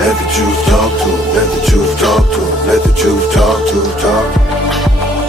Let the truth talk to 'em. Let the truth talk to 'em. Let the truth talk to 'em. Talk.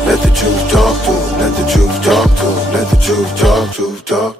Let the truth talk to 'em. Let the truth talk to 'em. Let the truth talk to 'em. Talk.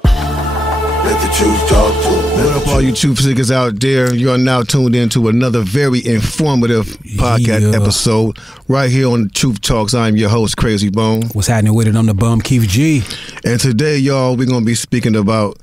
Let the truth talk to 'em. Let What up, all you truth seekers out there? You are now tuned in to another very informative podcast Yeah. episode right here on Truth Talks. I'm your host, Krayzie Bone. What's happening with it? I'm the bum Keef G. And today, y'all, we're going to be speaking about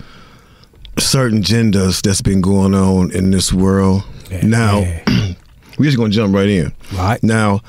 certain genders that's been going on in this world. Yeah, now, yeah. we're just going to jump right in. Right. Now,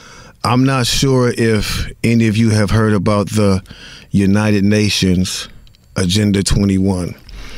I'm not sure if any of you have heard about the United Nations Agenda 21.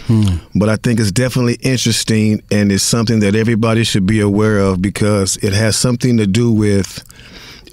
Hmm. But I think it's definitely interesting and it's something that everybody should be aware of because it has something to do with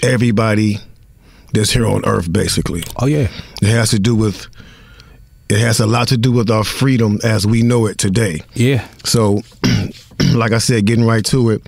everybody that's here on earth basically. Oh yeah. It has to do with it has a lot to do with our freedom as we know it today. Yeah. So, like I said, getting right to it.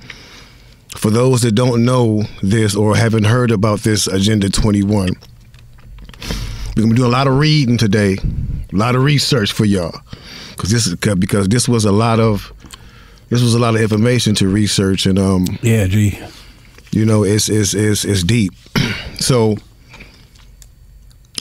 For those that don't know this or haven't heard about this Agenda 21, we're gonna be doing a lot of reading today, a lot of research for y'all, because this is because this was a lot of this was a lot of information to research, and um, Yeah, G. you know, it's it's it's, it's deep. so,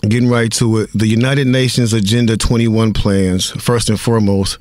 getting right to it, the United Nations Agenda 21 plans, first and foremost,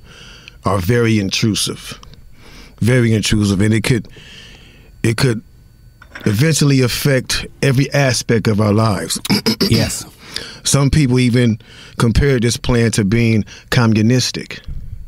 are very intrusive, very intrusive, and it could it could eventually affect every aspect of our lives. Yes. Some people even compare this plan to being communistic.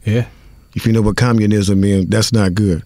Yeah. If you know what communism means, that's not good.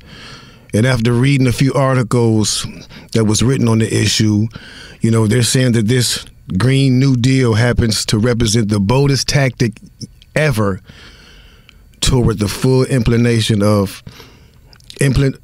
And after reading a few articles that was written on the issue, you know, they're saying that this Green New Deal happens to represent the boldest tactic ever toward the full implementation of implement,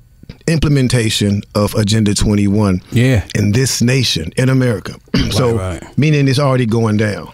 implementation of Agenda 21 Yeah. in this nation, in America. so, right. meaning it's already going down.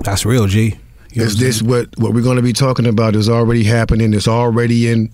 That's real, G. You Is what this what what we're going to be talking about? Is already happening. It's already in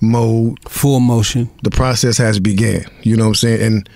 mode. full motion? The process has began. You know what I'm saying? And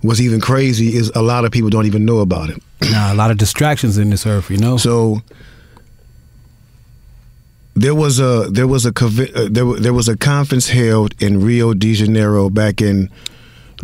what's even crazy is a lot of people don't even know about it. Nah, a lot of distractions in this earth, you know? So there was a there was a uh, there, there was a conference held in Rio de Janeiro back in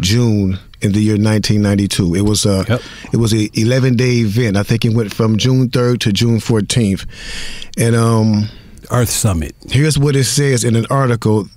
June in the year 1992. It was a Yep. it was a 11 day event. I think it went from June 3rd to June 14th, and um. Earth Summit. Here's what it says in an article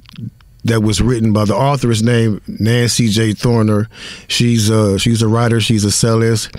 that was written by the author is named Nancy J. Thorner. She's a, she's a writer, she's a cellist,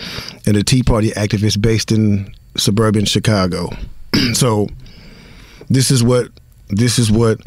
and a Tea Party activist based in suburban Chicago. so this is what this is what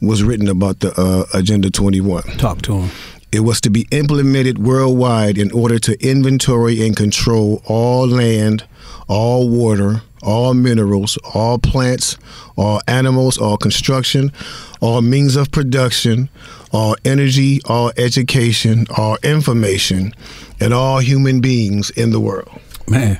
was written about the uh, Agenda 21. Talk to him. It was to be implemented worldwide in order to inventory and control all land, all water, all minerals, all plants, all animals, all construction, all means of production, all energy, all education, all information, and all human beings in the world. Man,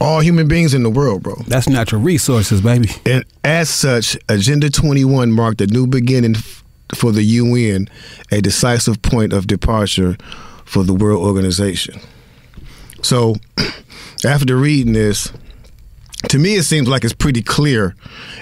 All human beings in the world, bro. that's natural resources, baby. And as such, Agenda 21 marked a new beginning for the UN, a decisive point of departure for the World Organization. So, after reading this, to me, it seems like it's pretty clear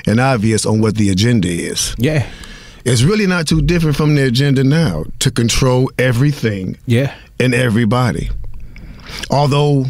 and obvious on what the agenda is. Yeah. It's really not too different from the agenda now to control everything Yeah. and everybody. Although,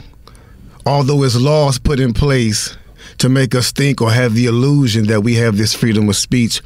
although it's laws put in place to make us think or have the illusion that we have this freedom of speech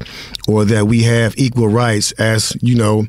or that we have equal rights, as you know,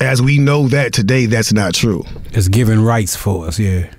as we know that today, that's not true, It's giving rights for us, yeah.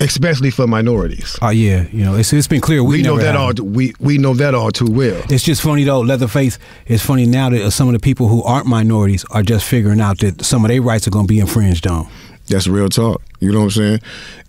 especially for minorities. Oh yeah, you know, it's it's been clear. We, We, know that all. We we know that all too well. It's just funny though, Leatherface. It's funny now that some of the people who aren't minorities are just figuring out that some of their rights are going to be infringed on. That's real talk. You know what I'm saying?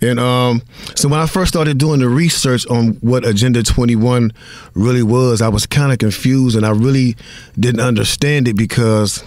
And um, so when I first started doing the research on what Agenda 21 really was, I was kind of confused and I really didn't understand it because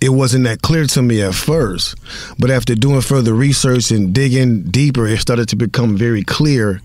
it wasn't that clear to me at first. But after doing further research and digging deeper, it started to become very clear,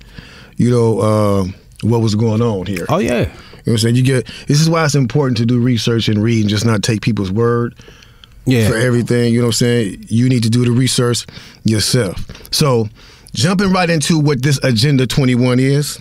you know, uh, what was going on here. Oh yeah, You know what I'm saying? You get this is why it's important to do research and read and just not take people's word yeah. for everything. You know what I'm saying? You need to do the research yourself. So, jumping right into what this Agenda 21 is,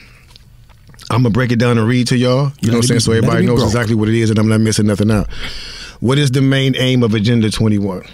I'm gonna break it down and read to y'all. You know what I'm saying? So be- let it everybody knows broke. exactly what it is, and I'm not missing nothing out. What is the main aim of Agenda 21?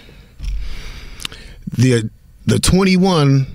The the 21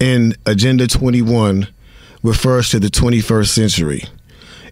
in Agenda 21 refers to the 21st century.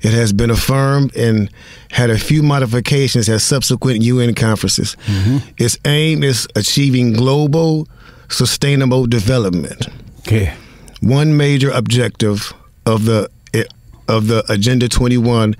It has been affirmed and had a few modifications at subsequent UN conferences. Mm-hmm. Its aim is achieving global sustainable development Yeah. one major objective of the of the Agenda 21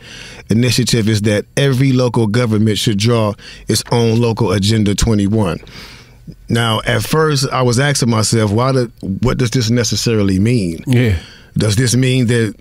initiative is that every local government should draw its own local Agenda 21. Now, at first, I was asking myself, why? What does this necessarily mean? Yeah. Does this mean that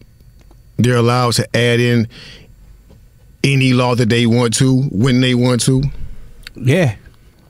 they're allowed to add in any law that they want to when they want to? Yeah.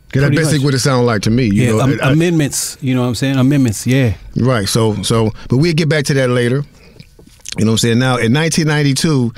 Because that's basically much. what it sounds like to me. You Yeah. know, I- I- amendments. You know what I'm saying? Amendments. Yeah. Right. So so but we'll get back to that later. You know what I'm saying? Now in 1992,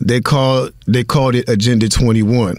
they called they called it Agenda 21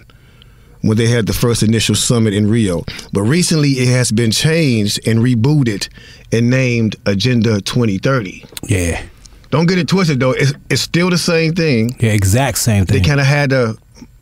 when they had the first initial summit in Rio. But recently it has been changed and rebooted and named Agenda 2030. Yeah. Don't get it twisted though. It's it's still the same thing. Yeah. Exact same thing. They kind of had to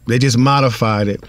they just modified it.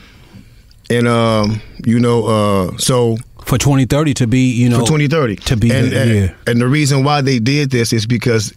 And um, you know, uh so for 2030 to be, you know, for 2030 to be and, the- and, yeah. and the reason why they did this is because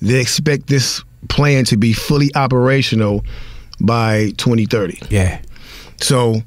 they expect this plan to be fully operational by 2030 Yeah. so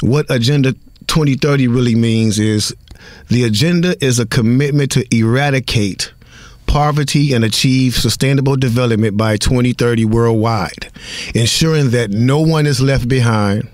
what agenda 2030 really means is the agenda is a commitment to eradicate poverty and achieve sustainable development by 2030 worldwide ensuring that no one is left behind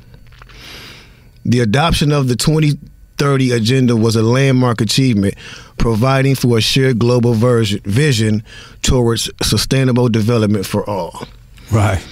the adoption of the 2030 agenda was a landmark achievement, providing for a shared global version, vision towards sustainable development for all. Right.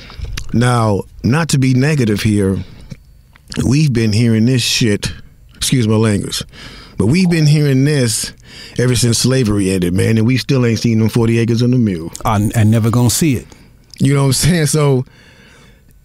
Now, not to be negative here, we've been hearing this shit, excuse my language, but we've been hearing this ever since slavery ended, man, and we still ain't seen them 40 acres on the mule. I, I never gonna see it. You know what I'm saying? So,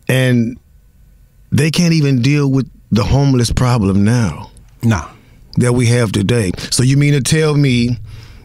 and they can't even deal with the homeless problem now. Nah. that we have today. So you mean to tell me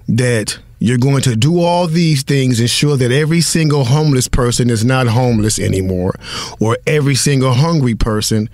that you're going to do all these things, ensure that every single homeless person is not homeless anymore, or every single hungry person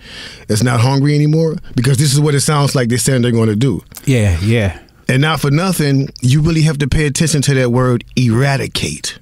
is not hungry anymore? Because this is what it sounds like they're saying they're going to do. Yeah. Yeah. And not for nothing, you really have to pay attention to that word eradicate.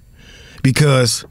Because,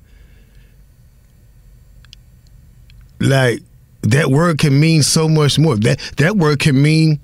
like, that word can mean so much more. That that word can mean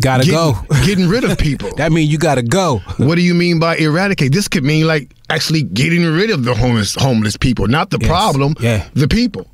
Gotta getting, go. getting rid of people. That means you gotta go. what do you mean by eradicate? This could mean like actually getting rid of the homeless homeless people, not the Yes. problem, Yeah. the people.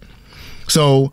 So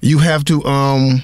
you have to um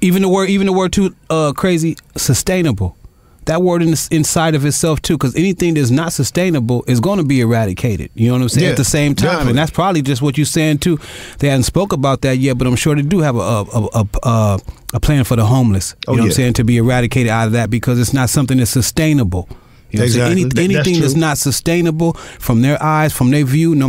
Even the word, even the word too uh, crazy, sustainable. That word in, inside of itself too, because anything that's not sustainable is going to be eradicated. You know what I'm saying? Yeah, At the same time, definitely. and that's probably just what you're saying too. They have not spoke about that yet, but I'm sure they do have a a a, a, a, a plan for the homeless. You Oh, know what. I'm saying? To be eradicated out of that because it's not something that's sustainable. You know what I'm saying? Exactly. Any, that's anything that's true. not sustainable from their eyes, from their view, no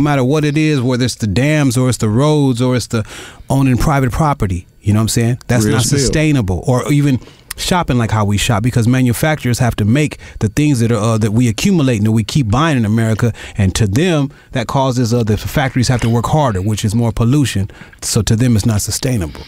matter what it is, whether it's the dams or it's the roads or it's the owning private property. You know what I'm saying? That's Real not sustainable. Or even shopping like how we shop because manufacturers have to make the things that are uh, that we accumulate and that we keep buying in America and to them that causes uh, the factories have to work harder which is more pollution so to them it's not sustainable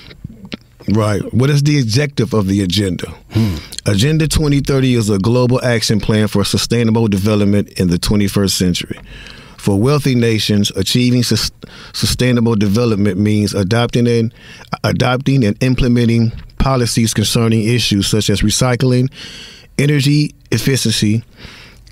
Right. What is the objective of the agenda? Agenda 2030 is a global action plan for sustainable development in the 21st century. For wealthy nations, achieving sus- sustainable development means adopting and adopting and implementing policies concerning issues such as recycling, energy efficiency,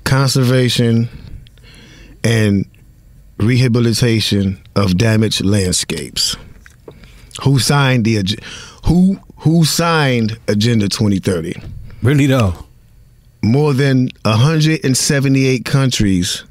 conservation, and rehabilitation of damaged landscapes who signed the who who signed Agenda 2030. really though More than 178 countries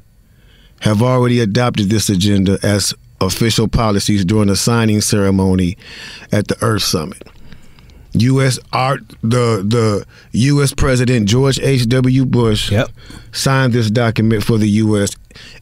have already adopted this agenda as official policies during the signing ceremony at the Earth Summit. U.S. Art the the U.S. President George H. W. Bush Yep. signed this document for the U.S.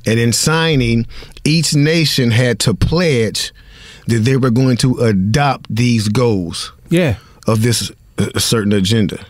and in signing, each nation had to pledge that they were going to adopt these goals yeah of this uh, certain agenda.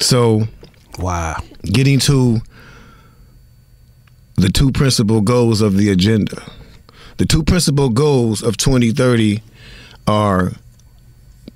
So, wow getting to the two principal goals of the agenda. The two principal goals of 2030 are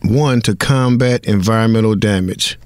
one, to combat environmental damage,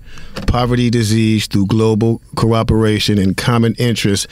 poverty, disease through global cooperation and common interests,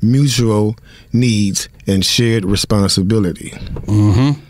mutual needs, and shared responsibility. Mm-hmm.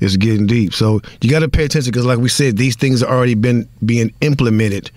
It's getting deep. So you got to pay attention because, like we said, these things have already been being implemented,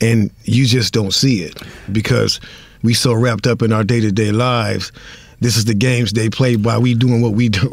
and you just don't see it because we so wrapped up in our day to day lives. This is the games they play while we doing what we do.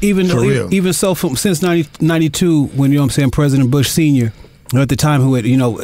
Even For though, real. even so, from since 90, 92, when you know what I'm saying, President Bush Senior, at the time, who had you know,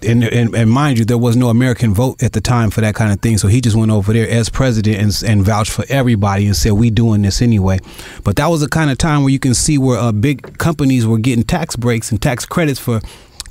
and, and and mind you, there was no American vote at the time for that kind of thing. So he just went over there as president and, and vouched for everybody and said, "We doing this anyway." But that was the kind of time where you can see where uh, big companies were getting tax breaks and tax credits for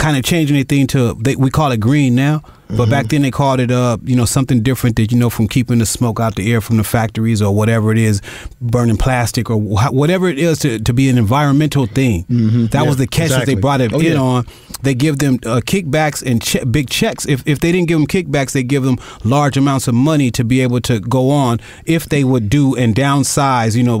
kind of changing anything to they, we call it green now. But back then they called it uh you know something different that you know from keeping the smoke out the air from the factories or whatever it is burning plastic or wh- whatever it is to, to be an environmental thing. That Yeah, was the catch that they brought it Oh, in yeah. on. They give them uh, kickbacks and che- big checks. If if they didn't give them kickbacks, they give them large amounts of money to be able to go on. If they would do and downsize, you know,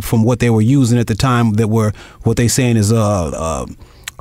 from what they were using at the time, that were what they saying is uh. uh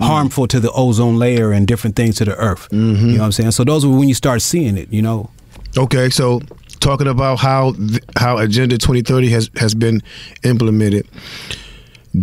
harmful to the ozone layer and different things to the earth. Mm-hmm. You know what I'm saying? So those are when you start seeing it, you know. Okay, so talking about how th- how Agenda 2030 has has been implemented.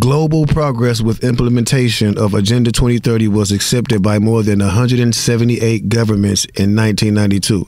Global progress with implementation of Agenda 2030 was accepted by more than 178 governments in 1992.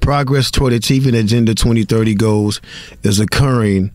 Progress toward achieving Agenda 2030 goals is occurring,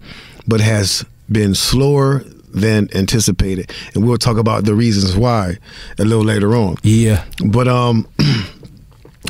but has been slower than anticipated. And we'll talk about the reasons why a little later on. Yeah. But um,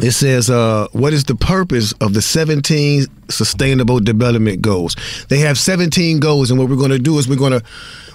it says, uh, what is the purpose of the 17 sustainable development goals? They have 17 goals, and what we're going to do is we're going to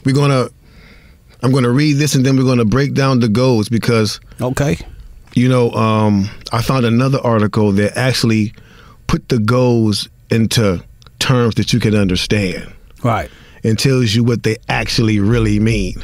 we're going to I'm going to read this, and then we're going to break down the goals because Okay. you know um, I found another article that actually put the goals into terms that you can understand Right. And tells you what they actually really mean.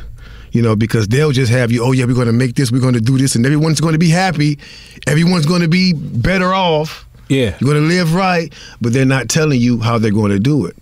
You know, because they'll just have you, oh yeah, we're going to make this, we're going to do this, and everyone's going to be happy. Everyone's going to be better off. Yeah. You're going to live right, but they're not telling you how they're going to do it.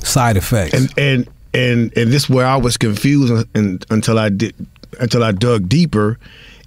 Side effects. And and and and this is where I was confused un- until I did until I dug deeper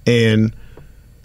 and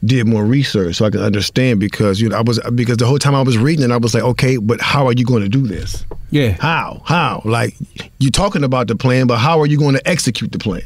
did more research so I could understand because you know I was because the whole time I was reading it I was like okay but how are you going to do this yeah. how? How? Like you're talking about the plan, but how are you going to execute the plan?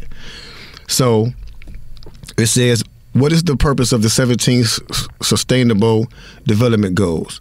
So it says, what is the purpose of the 17 s- sustainable development goals?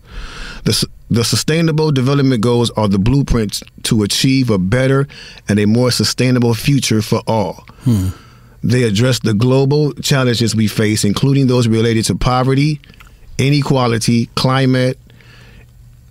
The, the sustainable development goals are the blueprints to achieve a better and a more sustainable future for all. Hmm. They address the global challenges we face, including those related to poverty, inequality, climate,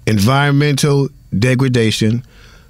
environmental degradation,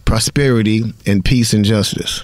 prosperity, and peace and justice.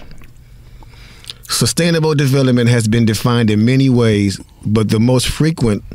Sustainable development has been defined in many ways, but the most frequently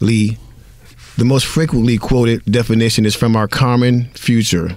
the most frequently quoted definition is from our Common Future,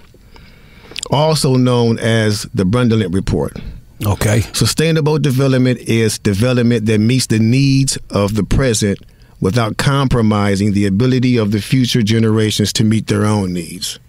also known as the Brundtland Report. Okay. Sustainable development is development that meets the needs of the present without compromising the ability of the future generations to meet their own needs.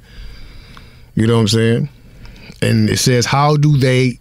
You know what I'm saying? And it says, how do they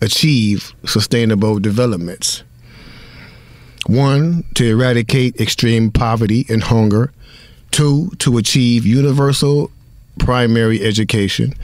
achieve sustainable developments? One, to eradicate extreme poverty and hunger. Two, to achieve universal primary education.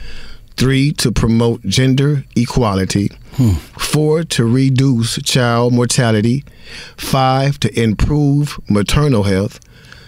Three, to promote gender equality. Hmm. Four, to reduce child mortality. Five, to improve maternal health.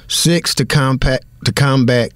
Six, to combat, to combat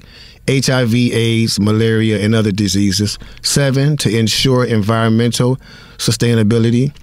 HIV, AIDS, malaria, and other diseases. Seven, to ensure environmental sustainability.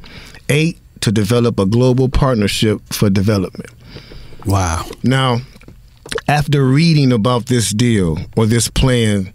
Eight, to develop a global partnership for development. Wow. Now, after reading about this deal or this plan,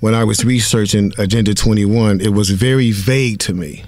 when I was researching Agenda 21, it was very vague to me.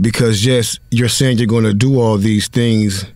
Because, yes, you're saying you're going to do all these things,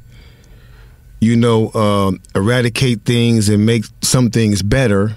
you know, um, eradicate things and make some things better,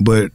but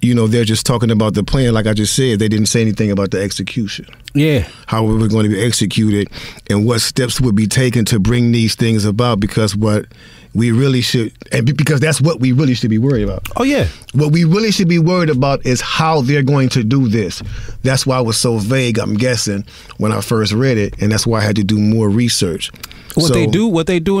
you know, they're just talking about the plan. Like I just said, they didn't say anything about the execution, Yeah. how we were going to be executed, and what steps would be taken to bring these things about. Because what we really should, and because that's what we really should be worried about. Oh yeah. What we really should be worried about is how they're going to do this. That's why it was so vague, I'm guessing, when I first read it, and that's why I had to do more research. What So- they do, what they do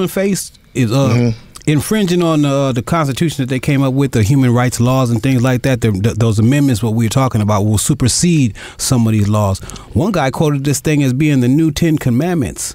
in face is uh, infringing on uh, the Constitution that they came up with, the human rights laws and things like that. The, th those amendments, what we were talking about, will supersede some of these laws. One guy quoted this thing as being the new Ten Commandments.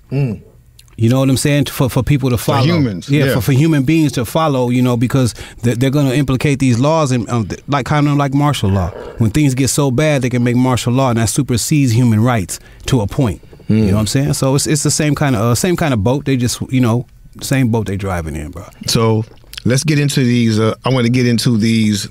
You know what I'm saying? For for people to follow, humans, yeah, yeah. For, for human beings to follow. You know, because they're, they're going to implicate these laws and um, like kind of like martial law. When things get so bad, they can make martial law, and that supersedes human rights to a point. You know what I'm saying? So it's it's the same kind of uh, same kind of boat. They just you know same boat they driving in, bro. So let's get into these. Uh, I want to get into these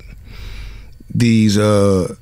these uh,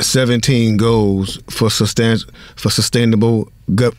seventeen goals for sustain for sustainable gov-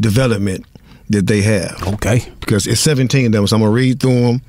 development that they have Okay. because it's seventeen of them. So I'm gonna read through them,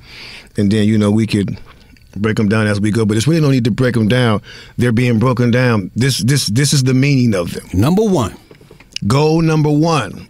and then you know we could break them down as we go. But it's really no need to break them down. They're being broken down. This this this is the meaning of them. Number one. Goal number one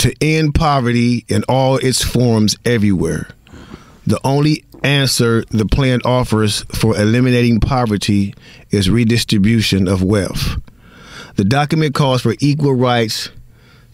to end poverty in all its forms everywhere. The only answer the plan offers for eliminating poverty is redistribution of wealth. The document calls for equal rights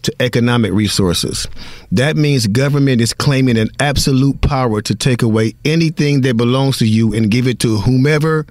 to economic resources. That means government is claiming an absolute power to take away anything that belongs to you and give it to whomever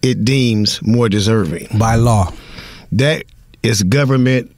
it deems more deserving. By law. That is government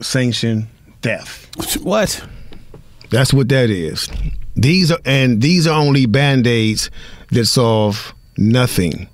sanctioned theft. What? That's what that is. These are and these are only band-aids that solve nothing.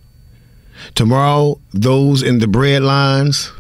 Tomorrow, those in the bread lines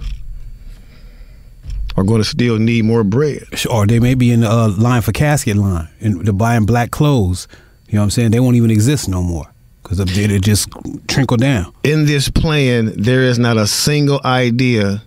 are going to still need more bread. Or they may be in the uh, line for casket line and they're buying black clothes. You know what I'm saying? They won't even exist no more because it just trickle down. In this plan, there is not a single idea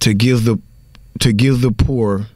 to give the to give the poor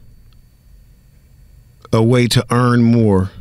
a way to earn more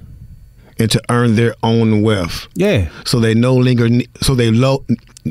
and to earn their own wealth. Yeah. so they no longer so they lo-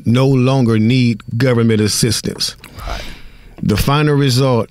no longer need government assistance. The final result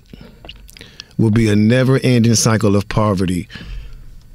will be a never-ending cycle of poverty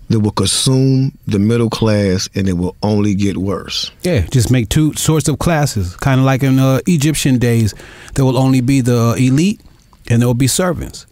that will consume the middle class, and it will only get worse. Yeah, just make two sorts of classes, kind of like in uh, Egyptian days. There will only be the elite, and there will be servants.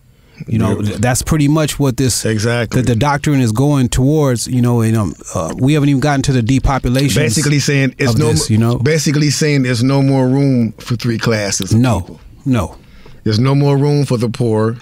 You know, that's pretty much what this Exactly. the, the doctrine is going towards. You know, and um, uh, we haven't even gotten to the depopulation. Basically saying it's no, this, you know? Basically saying there's no more room for three classes. of no, people. no. there's no more room for the poor.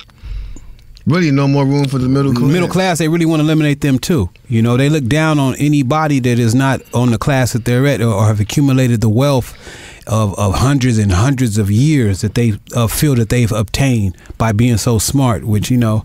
Really, no more room for the middle class. Middle class, they really want to eliminate them too. You know, they look down on anybody that is not on the class that they're at or, or have accumulated the wealth of, of hundreds and hundreds of years that they uh, feel that they've obtained by being so smart. Which you know,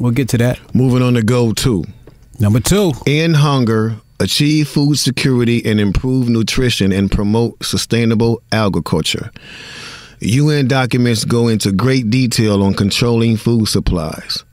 we'll get to that. Moving on to goal two. Number two, end hunger, achieve food security, and improve nutrition and promote sustainable agriculture. UN documents go into great detail on controlling food supplies.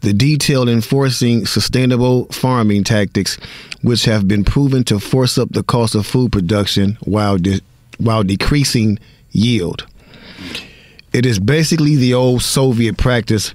The detail enforcing sustainable farming tactics, which have been proven to force up the cost of food production while de- while decreasing yield. It is basically the old Soviet practice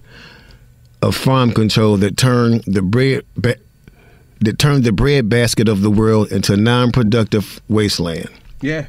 of farm control that turned the bread that turned the bread basket of the world into non-productive wasteland. yeah,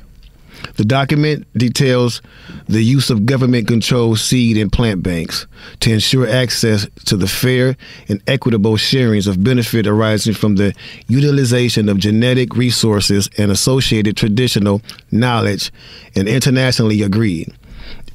The document details the use of government-controlled seed and plant banks to ensure access to the fair and equitable sharings of benefit arising from the utilization of genetic resources and associated traditional knowledge and internationally agreed.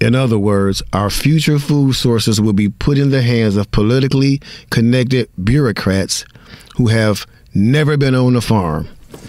In other words, our future food sources will be put in the hands of politically connected bureaucrats who have never been on a farm,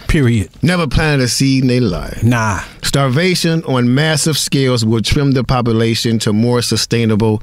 period. never planted a seed in their life. Nah, Starvation on massive scales will trim the population to more sustainable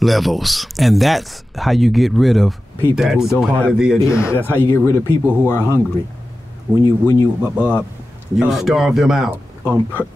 levels. and that's how you get rid of people who don't part have. of the agenda. That's how you get rid of people who are hungry. When you when you uh, You uh, starve them out. on pur-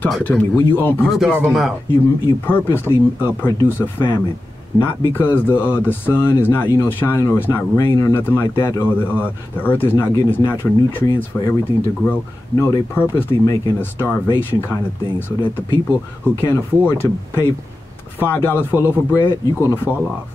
talk to me when you on You purposely starve 'em out. you you purposely uh, produce a famine not because the uh, the sun is not you know shining or it's not raining or nothing like that, or the uh, the earth is not getting its natural nutrients for everything to grow. No, they purposely making a starvation kind of thing so that the people who can't afford to pay five dollars for a loaf of bread, you're gonna fall off.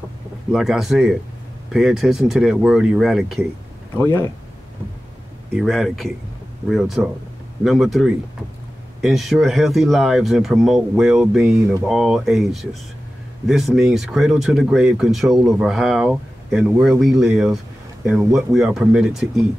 Like I said, pay attention to that word eradicate. Oh yeah, Eradicate. Real talk. Number three, ensure healthy lives and promote well being of all ages. This means cradle to the grave control over how and where we live and what we are permitted to eat.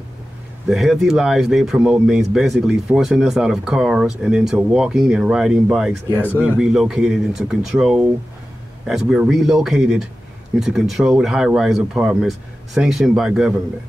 The healthy lives they promote means basically forcing us out of cars and into walking and riding bikes Yes, as we sir. relocated into control, as we're relocated into controlled high-rise apartments sanctioned by government.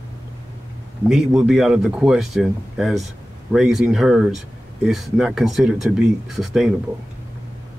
Meat will be out of the question as raising herds is not considered to be sustainable.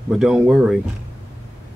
But don't worry,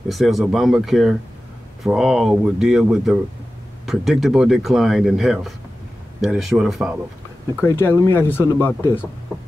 it says Obamacare for all will deal with the predictable decline in health that is sure to follow. Now, Craig Jack, let me ask you something about this.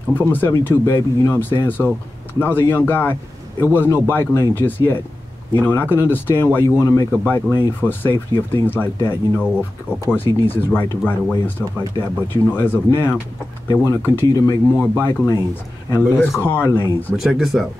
I'm from a 72 baby, you know what I'm saying? So when I was a young guy, it wasn't no bike lane just yet. You know, and I can understand why you want to make a bike lane for safety of things like that. You know, of, of course, he needs his right to ride away and stuff like that. But, you know, as of now, they want to continue to make more bike lanes and But less listen, car lanes. But check this out.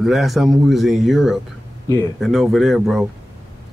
Last time we was in Europe Yeah. and over there, bro,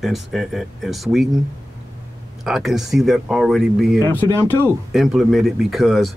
and and, and Sweden, I can see that already being Amsterdam, too. implemented because,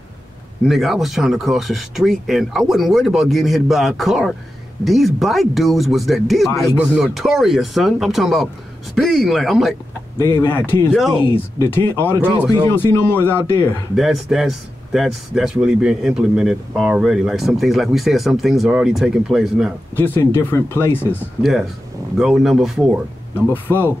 nigga, I was trying to cross the street and I wasn't worried about getting hit by a car. These bike dudes was that these was notorious, son. I'm talking about speeding. Like I'm like, They even had 10 Yo. speeds. The 10, all the Bro, 10 speeds so- you don't see no more is out there. that's that's that's that's really being implemented already. Like some things, like we said, some things are already taking place now. Just in different places. Yes. Goal number four. Number four.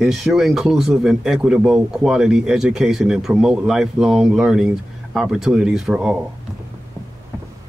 Ensure inclusive and equitable quality education and promote lifelong learning opportunities for all.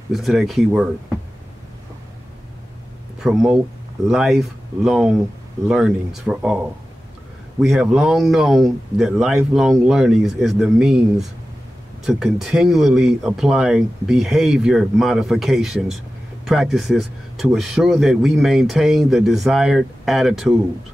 Listen to that key word. Promote lifelong learnings for all. We have long known that lifelong learnings is the means to continually apply behavior modifications, practices to assure that we maintain the desired attitudes,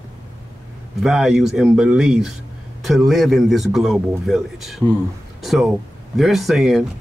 values, and beliefs to live in this global village. Hmm. So they're saying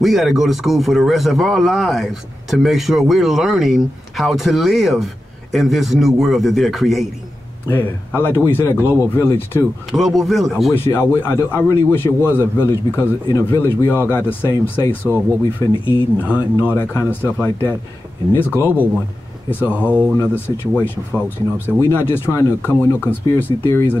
we got to go to school for the rest of our lives to make sure we're learning how to live in this new world that they're creating. Yeah. I like the way you said that global village, too. Global village. I wish it, I, wi- I, do- I really wish it was a village because in a village we all got the same say so of what we finna eat and hunt and all that kind of stuff like that. In this global one, it's a whole nother situation, folks. You know what I'm saying? We're not just trying to come with no conspiracy theories or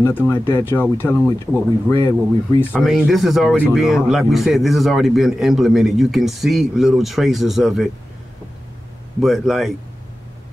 nothing like that, y'all. We telling what, what we've read, what we've researched. I mean, this is already being, heart, like we know? said, this has already been implemented. You can see little traces of it, but like,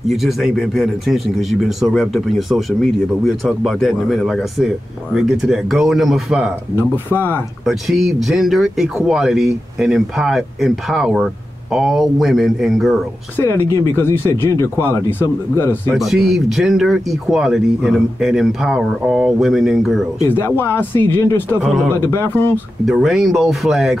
you just ain't been paying attention because you've been so wrapped up in your social media. But we'll talk about that in a minute. Like I said, we'll get to that. Goal number five: Number five. achieve gender equality and empower empower all women and girls. Say that again because you said gender equality. Some gotta see about Achieve gender equality and, uh-huh. and empower all women and girls. Is that why I see gender stuff Hold in the, uh-huh. like the bathrooms? The rainbow flag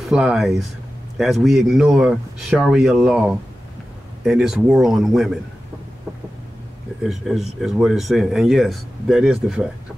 flies as we ignore Sharia law and this war on women. Is, is, is what it's saying. And yes, that is the fact.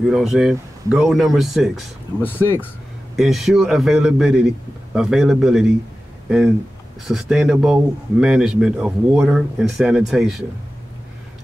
You know what I'm saying? Goal number six. Number six. Ensure availability availability and sustainable management of water and sanitation.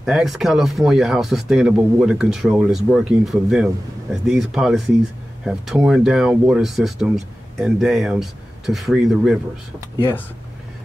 Ask California how sustainable water control is working for them as these policies have torn down water systems and dams to free the rivers. Yes.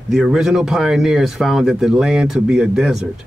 The original pioneers found that the land to be a desert.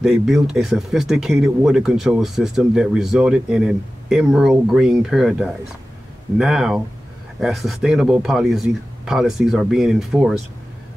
They built a sophisticated water control system that resulted in an emerald green paradise. Now, as sustainable policies, policies are being enforced,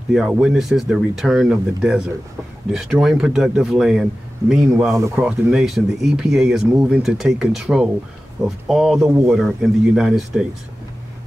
they are witnesses the return of the desert, destroying productive land. Meanwhile, across the nation, the EPA is moving to take control of all the water in the United States.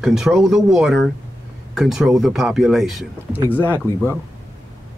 Control the water, control the population. Exactly, bro.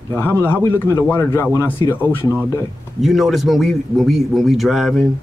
How, how we looking at the water drop when I see the ocean all day? You notice when we when we when we driving,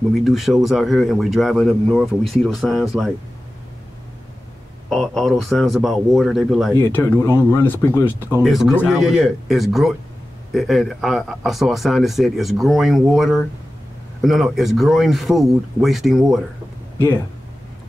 when we do shows out here and we're driving up north and we see those signs like all, all those signs about water, they be like, Yeah, turn on run the sprinklers on it's gro- yeah, yeah, yeah, it's grow. and I, I saw a sign that said it's growing water. No, no, it's growing food, wasting water. Yeah,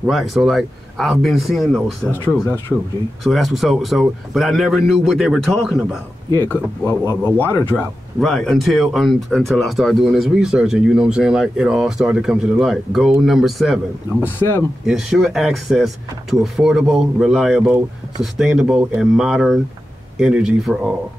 Right. So like I've been seeing those signs. that's true. That's true, G. So that's what- so so. But I never knew what they were talking about. Yeah, A water drought. Right until un, until I started doing this research, and you know what I'm saying. Like it all started to come to the light. Goal number seven: Number seven. ensure access to affordable, reliable, sustainable, and modern energy for all.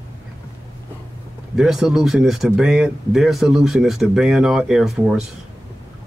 Their solution is to ban. Their solution is to ban our air force.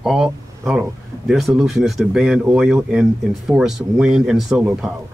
All hold on. Their solution is to ban oil and enforce wind and solar power.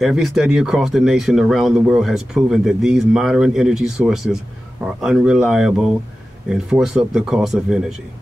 Every study across the nation around the world has proven that these modern energy sources are unreliable and force up the cost of energy.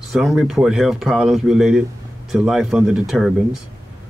Some report health problems related to life under the turbines.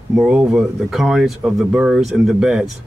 Moreover, the carnage of the birds and the bats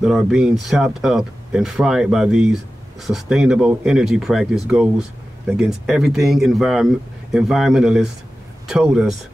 that are being chopped up and fried by these sustainable energy practice goes against everything environm- environmentalists told us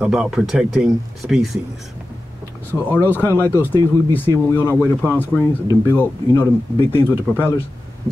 about protecting species. So are those kind of like those things we'd be seeing when we on our way to Palm Springs? The big, old, you know, the big things with the propellers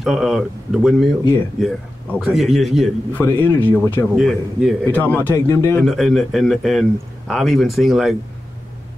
Uh, uh the windmill? Yeah. Yeah. Okay. Yeah, yeah, yeah. for the energy or whichever Yeah, way. yeah. They talking about taking them down. And and and and I've even seen like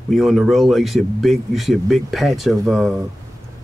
when you're on the road, like you see a big you see a big patch of uh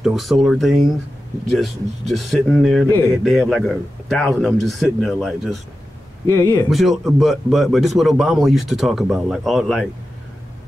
those solar things just just sitting there. Yeah. They, they have like a thousand of them just sitting there, like just. Yeah, yeah. But you know, but but but this is what Obama used to talk about, like all like.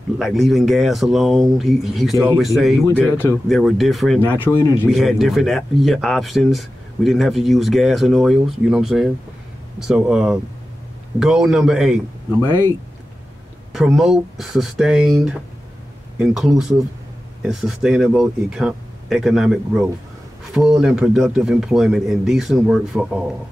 Like leaving gas alone, he, he used Yeah, to always he- say he there, there were different Natural energy We had different a- yeah, options. We didn't have to use gas and oils. You know what I'm saying? So, uh, goal number eight: Number eight. promote sustained, inclusive, and sustainable econ- economic growth, full and productive employment, and decent work for all.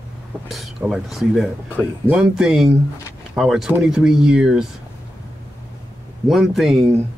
I like to see that. Please. One thing, our 23 years. One thing,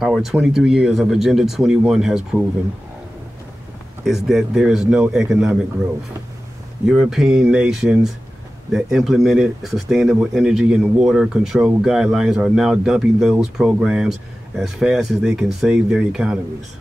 our 23 years of Agenda 21 has proven is that there is no economic growth. European nations that implemented sustainable energy and water control guidelines are now dumping those programs as fast as they can save their economies.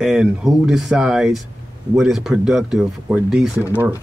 And who decides what is productive or decent work?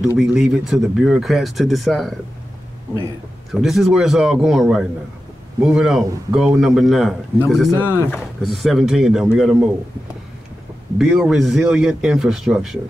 Do we leave it to the bureaucrats to decide? Man. So this is where it's all going right now. Moving on. Goal number nine. Number 'Cause it's nine. Because it's 17 now. We got to move. Build resilient infrastructure.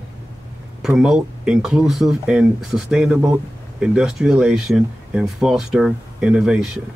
Promote inclusive and sustainable industrialization and foster innovation.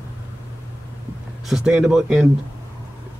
Sustainable in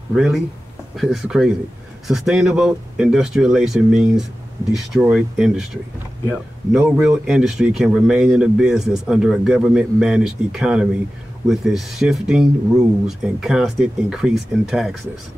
really? It's crazy. Sustainable industrialization means destroyed industry. Yep. No real industry can remain in a business under a government managed economy with its shifting rules and constant increase in taxes.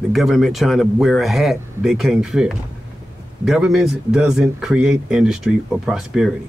The government trying to wear a hat they can't fit. Governments doesn't create industry or prosperity.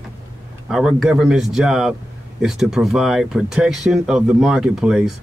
Our government's job is to provide protection of the marketplace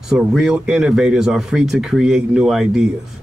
so real innovators are free to create new ideas,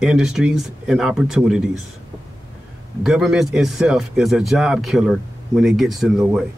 industries, and opportunities. Government itself is a job killer when it gets in the way.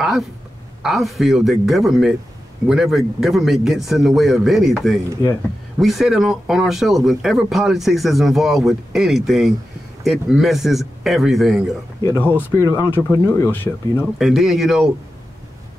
I, I feel that government, whenever government gets in the way of anything, Yeah. we said it on, on our shows. Whenever politics is involved with anything, it messes everything up. Yeah, the whole spirit of entrepreneurship, you know? And then you know,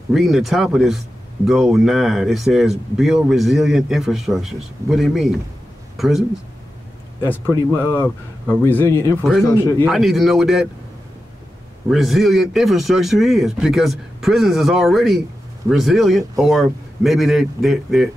reading the top of this goal nine, it says build resilient infrastructures. What do you mean? Prisons? That's pretty much uh, a resilient infrastructure. Prison? Yeah. I need to know what that resilient infrastructure is because prisons is already resilient, or maybe they they they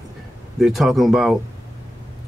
they're talking about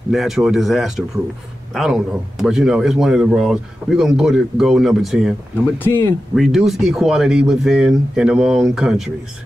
natural disaster proof. I don't know, but you know, it's one of the laws. We're gonna go to goal number ten. Number 10. Reduce equality within and among countries.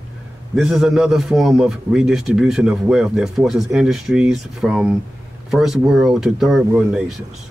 This is another form of redistribution of wealth that forces industries from first world to third world nations.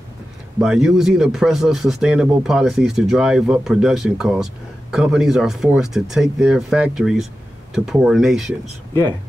By using oppressive sustainable policies to drive up production costs, companies are forced to take their factories to poorer nations. Yeah.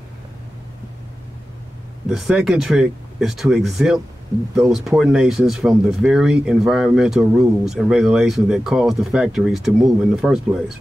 The second trick is to exempt those poor nations from the very environmental rules and regulations that cause the factories to move in the first place.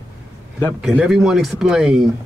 That, Can everyone explain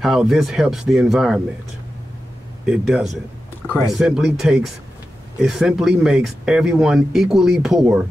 how this helps the environment? It doesn't. It simply takes It simply makes everyone equally poor.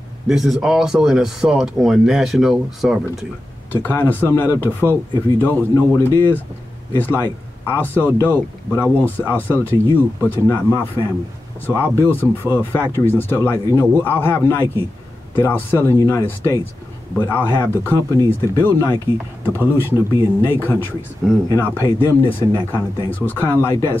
This is also an assault on national sovereignty. To kind of sum that up to folk, if you don't know what it is, it's like I'll sell dope, but I won't. I'll sell it to you, but to not my family. So I'll build some uh, factories and stuff like you know. I'll have Nike that I'll sell in the United States, but I'll have the companies that build Nike. The pollution will be in their countries, mm. and I'll pay them this and that kind of thing. So it's kind of like that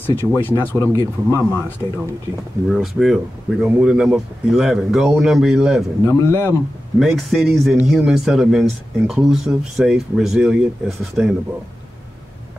situation. That's what I'm getting from my mind state on it. G. Real spill. We're gonna move to number eleven. Goal number eleven. Number eleven. Make cities and human settlements inclusive, safe, resilient, and sustainable.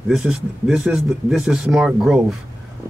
This is this is this is smart growth,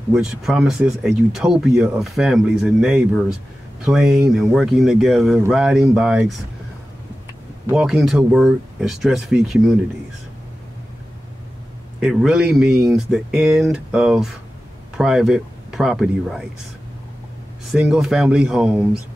which promises a utopia of families and neighbors playing and working together, riding bikes, walking to work, in stress-free communities. It really means the end of private property rights, single-family homes,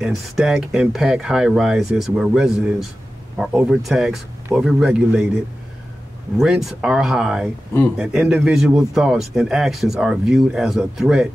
and stack and pack high rises where residents are overtaxed, overregulated, rents are high, mm. and individual thoughts and actions are viewed as a threat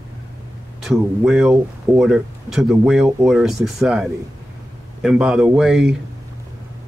to well order to the well ordered society. And by the way,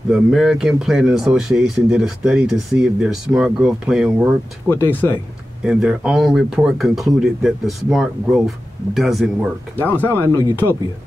the American Planning Association did a study to see if their smart growth plan worked, What they say? and their own report concluded that the smart growth doesn't work. That don't sound like no utopia.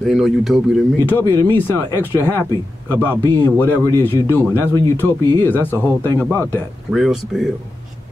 Ain't no utopia to me. Utopia to me sound extra happy about being whatever it is you're doing. That's what utopia is. That's the whole thing about that. Real spill.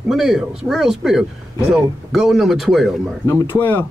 What else? Real spill. So goal number twelve, Mark. Number twelve,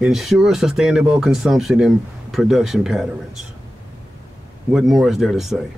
Ensure sustainable consumption and production patterns. What more is there to say?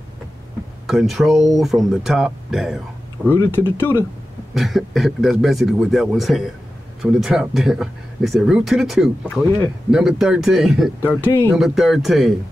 Control from the top down. rooted to the tutor. That's basically what that one's saying. From the top down. They said root to the two. Oh yeah, Number 13. thirteen. Number 13.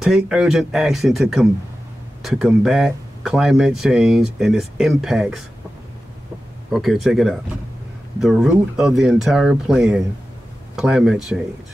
Take urgent action to com- to combat climate change and its impacts. Okay, check it out. The root of the entire plan, climate change.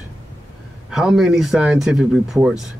How many scientific reports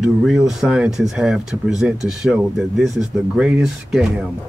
do real scientists have to present to show that this is the greatest scam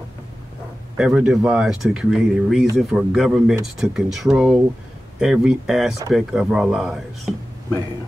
ever devised to create a reason for governments to control every aspect of our lives? Man,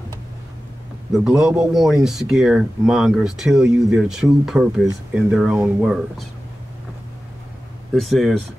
The global warning scare mongers tell you their true purpose in their own words. It says,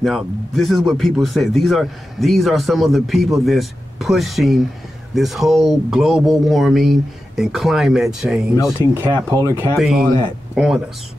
now this is what people say. These are these are some of the people that's pushing this whole global warming and climate change melting cap, polar caps, all that. on us.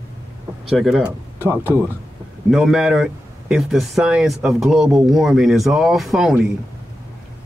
Check it out. Talk to us. No matter if the science of global warming is all phony,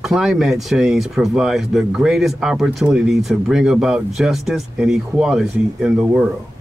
climate change provides the greatest opportunity to bring about justice and equality in the world.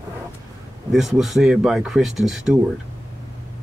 This was said by Kristen Stewart,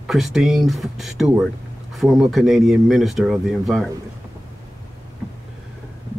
Christine Stewart, former Canadian Minister of the Environment.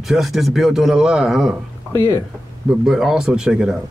Justice built on a lie, huh? Oh yeah, But but also check it out.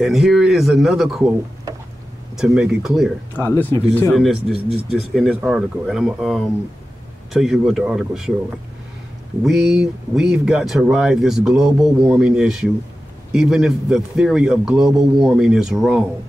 And here is another quote to make it clear. ah, listen if you Just tell. in this, just, just, just in this article, and I'm gonna um, tell you who wrote the article shortly. We we've got to ride this global warming issue, even if the theory of global warming is wrong.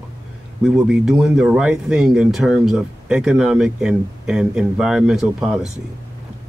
We will be doing the right thing in terms of economic and, and environmental policy.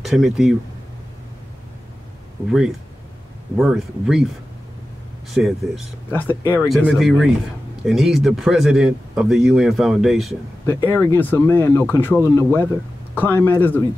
Timothy Reith, Worth Reith said this. That's the arrogance. Timothy of man. And he's the president of the UN Foundation. The arrogance of man, no controlling the weather. Climate is the,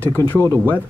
to control the weather.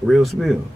Real spill.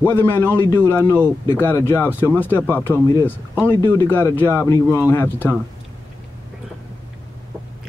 Weatherman, the only dude I know that got a job still. My step pop told me this. Only dude that got a job and he wrong half the time.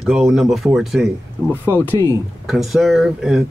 Goal number 14. Number 14. Conserve and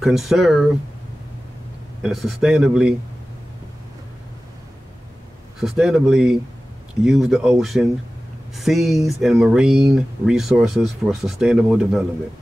conserve and sustainably sustainably use the ocean, seas and marine resources for sustainable development.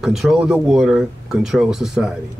Control the water, control society.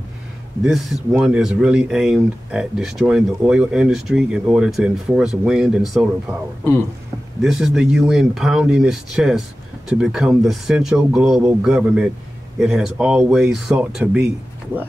This one is really aimed at destroying the oil industry in order to enforce wind and solar power. Mm. This is the UN pounding its chest to become the central global government it has always sought to be. What?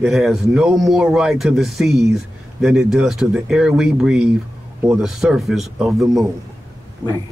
It has no more right to the seas than it does to the air we breathe or the surface of the moon. Man.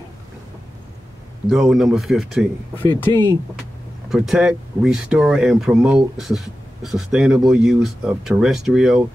Goal number 15. 15. Protect, restore, and promote sus- sustainable use of terrestrial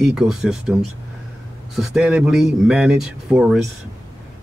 ecosystems, sustainably manage forests,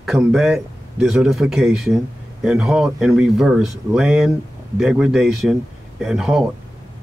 combat desertification, and halt and reverse land degradation and halt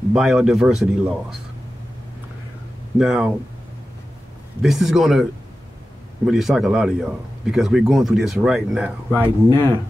biodiversity loss. Now, this is going to really shock a lot of y'all because we're going through this right now. Right now.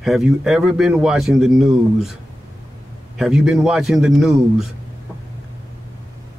Have you ever been watching the news? Have you been watching the news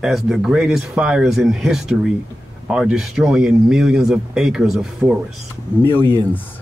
as the greatest fires in history are destroying millions of acres of forests? Millions.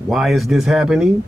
Why is this happening?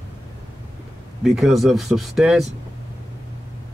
Because of substantial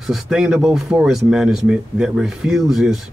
sustainable forest management that refuses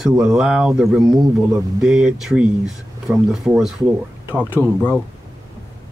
to allow the removal of dead trees from the forest floor. Talk to him, bro.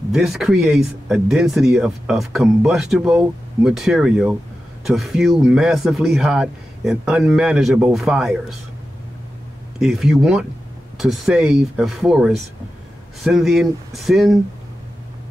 This creates a density of, of combustible material to fuel massively hot and unmanageable fires. If you want to save a forest, send, the, send,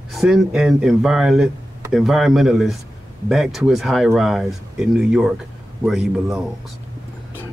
send an environment, environmentalist back to his high rise in New York where he belongs.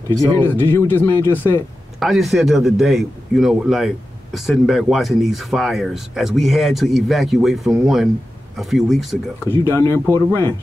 Did you So- hear this? Did you hear what this man just said? I just said the other day, you know, like sitting back watching these fires as we had to evacuate from one a few weeks ago. Cause you down there in Porter Ranch.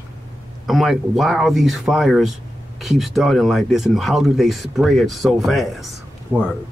I'm like, why are these fires keep starting like this and how do they spread so fast? Word.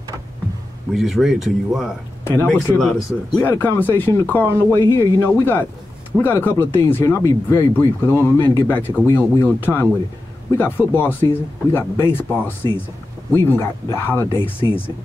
We just read to you why. And I Makes was a lot of sense. We had a conversation in the car on the way here. You know, we got we got a couple of things here, and I'll be very brief because I want my men to get back to because we on we on time with it. We got football season, we got baseball season, we even got the holiday season.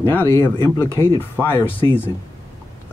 Now they have implicated fire season.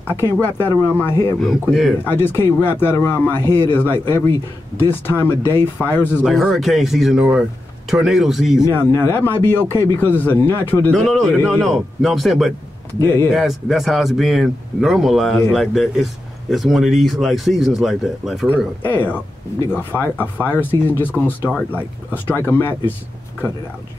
I can't wrap that around my head real mm-hmm. quick. Yeah. I just can't wrap that around my head. It's like every this time of day, fires is like hurricane season or tornado season. Now, now that might be okay because it's a natural. disaster. no, no, no, Yeah, no, yeah, no. No, I'm saying, but Yeah, yeah. that's that's how it's being normalized. Yeah. Like that, it's it's one of these like seasons like that, like for real. Yeah, nigga, a fire a fire season just gonna start like a strike a match. Is cut it out. G.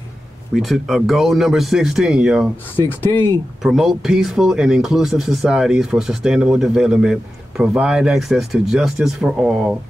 We took a goal number 16, y'all. Sixteen. Promote peaceful and inclusive societies for sustainable development, provide access to justice for all,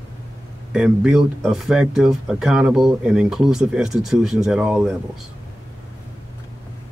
and build effective, accountable, and inclusive institutions at all levels.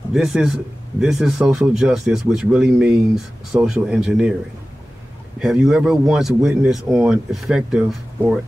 This is this is social justice, which really means social engineering. Have you ever once witnessed on effective or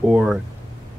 or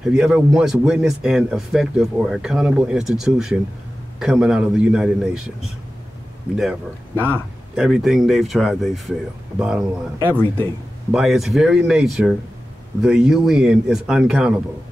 have you ever once witnessed an effective or accountable institution coming out of the United Nations? Never. Nah, Everything they've tried, they failed. Bottom line. everything. By its very nature, the UN is uncountable.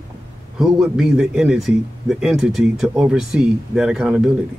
Who would be the entity, the entity to oversee that accountability?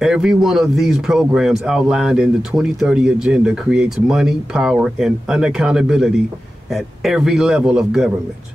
Every one of these programs outlined in the 2030 agenda creates money, power, and unaccountability at every level of government.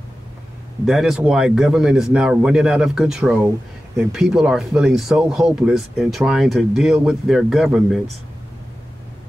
That is why government is now running out of control and people are feeling so hopeless in trying to deal with their governments.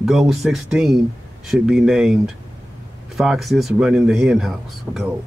Goal 16 should be named Foxes Running the Hen House Goal.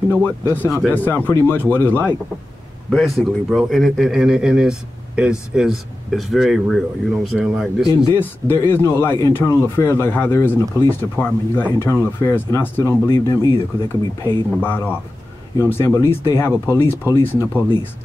You know what? That sound that sound pretty much what it's like. Basically, bro. And it, and, it, and it's, it's, it's, it's very real. You know what I'm saying? Like this In is, this, there is no like internal affairs like how there is in the police department. You got internal affairs, and I still don't believe them either because they could be paid and bought off. You know what I'm saying? But at least they have a police policing the police.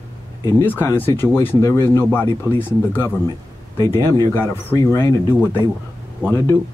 In this kind of situation, there is nobody policing the government. They damn near got a free reign to do what they want to do.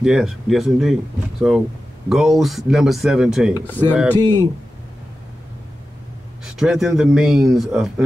Yes, yes, indeed. So, goals number 17. 17. Strengthen the means of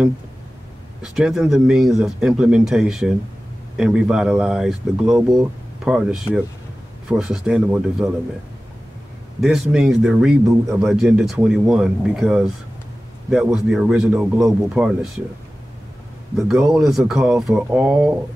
strengthen the means of implementation and revitalize the global partnership for sustainable development. This means the reboot of Agenda 21 because that was the original global partnership. The goal is a call for all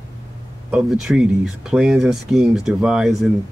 of the treaties, plans, and schemes devised in,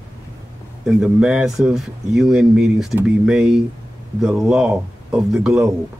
in the massive UN meetings to be made the law of the globe.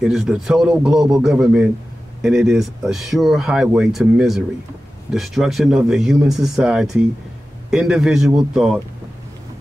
It is the total global government, and it is a sure highway to misery, destruction of the human society, individual thought,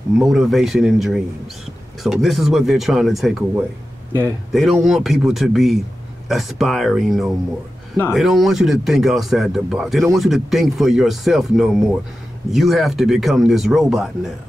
motivation, and dreams. So, this is what they're trying to take away. Yeah. They don't want people to be aspiring no more. Nah. They don't want you to think outside the box. They don't want you to think for yourself no more. You have to become this robot now.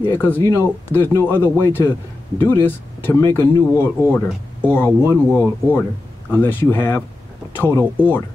Yeah, because you know, there's no other way to do this to make a new world order or a one world order unless you have total order.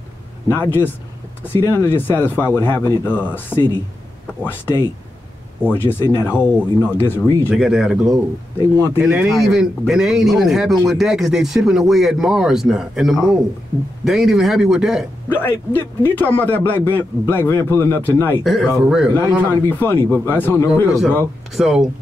Not just see they're not just satisfied with having it uh city or state or just in that whole, you know, this region. They got to have a globe. They want the and it ain't even and they ain't even happy with that because they're chipping away at Mars now and the moon. They ain't even happy with that. Hey, you talking about that black van, black van pulling up tonight, Eh, bro? for real. And I No, ain't no, trying to be funny, but that's on the No, real, bro. So,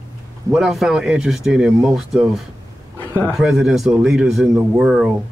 what I found interesting in most of the presidents or leaders in the world,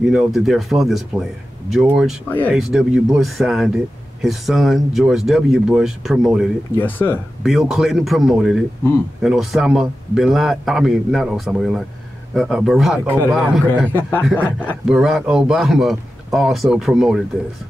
you know, that they're for this plan. George Oh, yeah. H.W. Bush signed it. His son, George W. Bush, promoted it. Yes, sir. Bill Clinton promoted it. Hmm. And Osama bin Laden, I mean, not Osama bin Laden, uh, uh, Barack it out, Obama. Barack Obama also promoted this.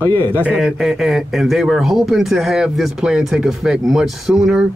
Oh yeah, that's that. and, and, and, and they were hoping to have this plan take effect much sooner,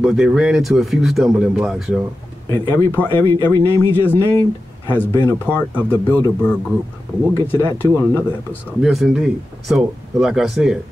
but they ran into a few stumbling blocks, y'all. And every part, every every name he just named has been a part of the Bilderberg group. But we'll get to that too on another episode. Yes, indeed. So, like I said,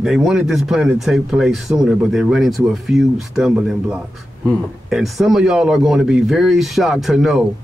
they wanted this plan to take place sooner, but they ran into a few stumbling blocks. Hmm. And some of y'all are going to be very shocked to know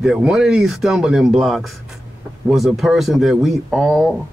that one of these stumbling blocks was a person that we all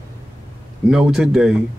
know today.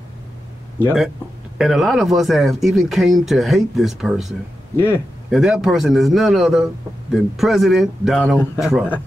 Yep. And, and a lot of us have even came to hate this person. Yeah. And that person is none other than President Donald Trump.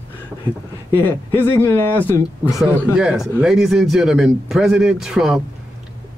Yeah. His ignorant ass and So, yes, ladies and gentlemen, President Trump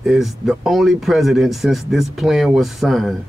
is the only president since this plan was signed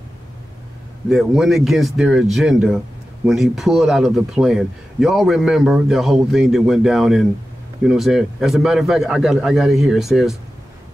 that went against their agenda when he pulled out of the plan. Y'all remember the whole thing that went down in, you know what I'm saying? As a matter of fact, I got I got it here. It says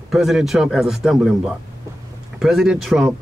President Trump as a stumbling block. President Trump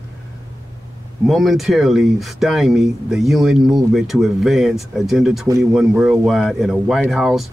momentarily stymied the UN movement to advance Agenda 21 worldwide in a White House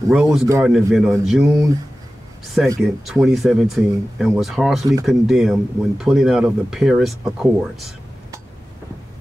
Rose Garden event on June 2nd, 2017, and was harshly condemned when pulling out of the Paris Accords.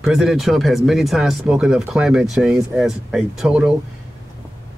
President Trump has many times spoken of climate change as a total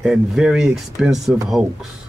and very expensive hoax.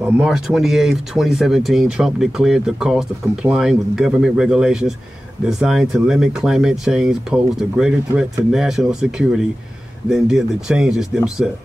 On March 28, 2017, Trump declared the cost of complying with government regulations designed to limit climate change posed a greater threat to national security than did the changes themselves.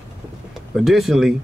Additionally,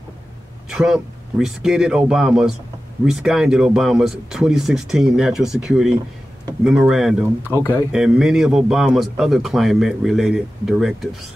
Trump rescinded Obama's rescinded Obama's 2016 natural Security Memorandum Okay. and many of Obama's other climate related directives.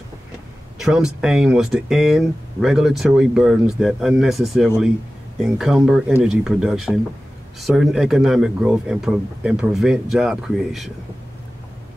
Trump's aim was to end regulatory burdens that unnecessarily encumber energy production, certain economic growth, and, pre- and prevent job creation.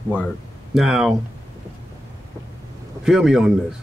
Word. Now, feel me on this.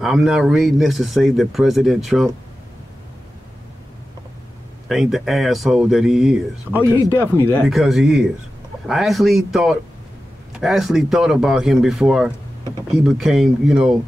I'm not reading this to say that President Trump ain't the asshole that he is. Oh, yeah, he definitely that. because he is. I actually thought, I actually thought about him before he became, you know,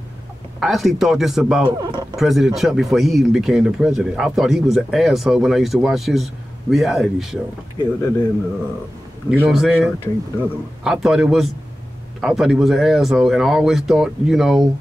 I actually thought this about President Trump before he even became the president. I thought he was an asshole when I used to watch his reality show. Yeah, that in, uh, You know what I'm saying? Tank, the other one. I thought it was, I thought he was an asshole, and I always thought, you know,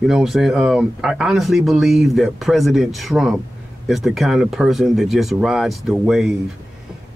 you know what I'm saying. Um, I honestly believe that President Trump is the kind of person that just rides the wave,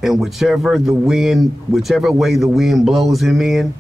and whichever the wind, whichever way the wind blows him in,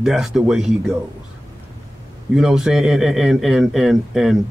that's the way he goes. You know what I'm saying? And and and and and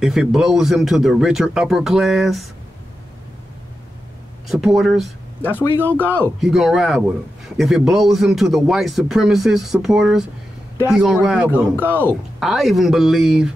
if it blows him to the richer upper class supporters, That's where you gonna go. he gonna ride with them. If it blows him to the white supremacist supporters, That's he gonna where ride he with gonna them. go. I even believe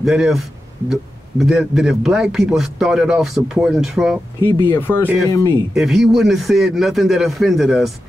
that if the, that, that if black people started off supporting Trump, he'd be at first if, me. if he wouldn't have said nothing that offended us,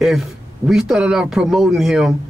if we started off promoting him,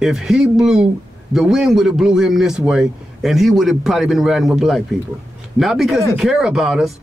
if he blew, the wind would have blew him this way, and he would have probably been riding with black people. Not because he Yes. care about us,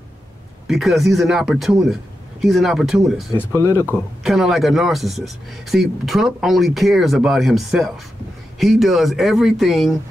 because he's an opportunist. He's an opportunist It's political. kind of like a narcissist. See, Trump only cares about himself. He does everything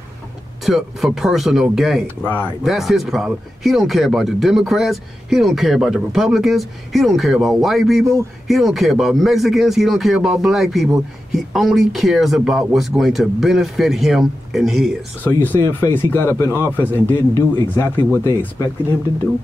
to for personal gain. Right, That's right. his problem. He don't care about the Democrats. He don't care about the Republicans. He don't care about white people. He don't care about Mexicans. He don't care about black people. He only cares about what's going to benefit him and his. So you saying face he got up in office and didn't do exactly what they expected him to do?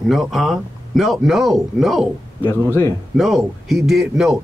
No, huh? No, no, no. That's what I'm saying. No, he did no.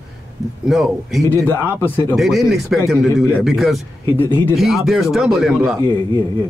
No, He did the opposite of They didn't expect him to do that He- because he did. He did. the he's their what they stumbling block. Yeah, yeah, yeah.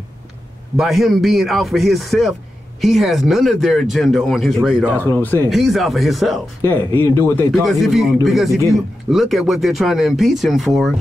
by him being out for himself, he has none of their agenda on his That's radar. That's what I'm saying. He's out for himself. Yeah, he didn't do what they thought Because he if was you do because if the you look at what they're trying to impeach him for,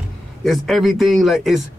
it's everything like it's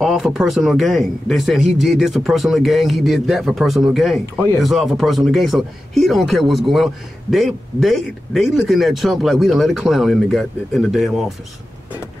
all for personal gain. They're saying he did this for personal gain, he did that for personal gain. Oh, yeah. it's all for personal gain. So he don't care what's going on. They they they looking at Trump like we don't let a clown in the gut in the damn office.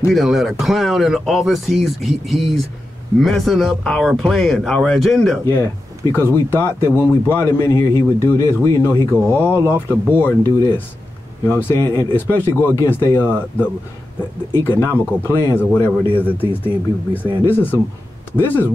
We don't let a clown in the office. He's he, he's messing up our plan, our agenda. Yeah, because we thought that when we brought him in here, he would do this. We didn't know he'd go all off the board and do this. You know what I'm saying? And especially go against the uh, the, the, the economical plans or whatever it is that these things people be saying. This is some. This is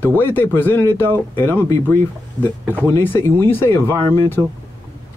the way that they presented it though. And I'm gonna be brief. The, when they say when you say environmental,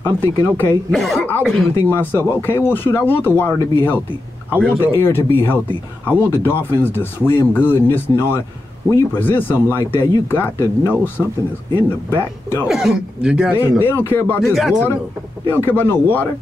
I'm thinking okay. You know, I, I would even think myself, okay, well shoot, I want the water to be healthy. I want the sir. air to be healthy. I want the dolphins to swim good and this and all. that. When you present something like that, you got to know something is in the back door. You got they, to know. they don't care about You this water. They don't care about no water.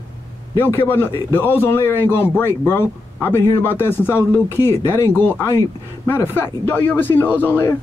They don't care about no. The ozone layer ain't gonna break, bro. I've been hearing about that since I was a little kid. That ain't going. I ain't. Matter of fact, dog, you ever seen the ozone layer?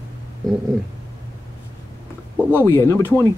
What, were we at? Number twenty.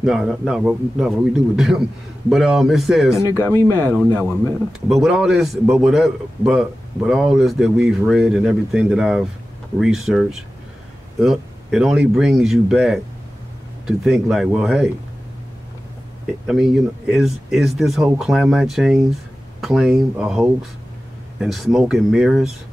No, no, no, what- no, what we do with them. But um, it says, And it got me mad on that one, man. but with all this, but whatever, but but all this that we've read and everything that I've researched, it, it only brings you back to think like, well, hey, I- I mean, you know, is is this whole climate change claim a hoax and smoke and mirrors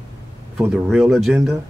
for the real agenda?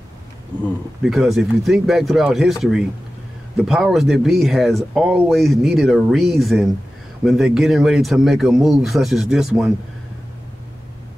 Mm. Because if you think back throughout history, the powers that be has always needed a reason when they're getting ready to make a move such as this one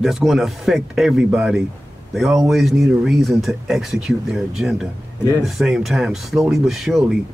that's going to affect everybody. They always need a reason to execute their agenda. And Yeah. at the same time, slowly but surely,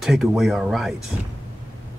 take away our rights.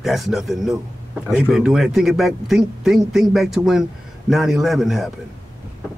That's nothing new. They've true. been doing it. Think it back. Think think think back to when 9/11 happened.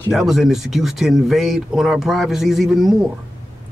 Yeah. That was an excuse to invade on our privacies even more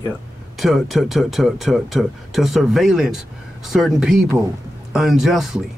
Yeah. to to to to to to, to surveillance certain people unjustly.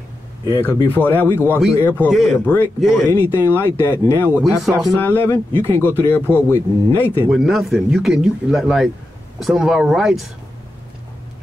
Yeah, because before that, we could walk We- through the airport with a brick or anything like that. Now, with, We after, after 9/11, you can't go through the airport with Nathan. With nothing, you can you like like some of our rights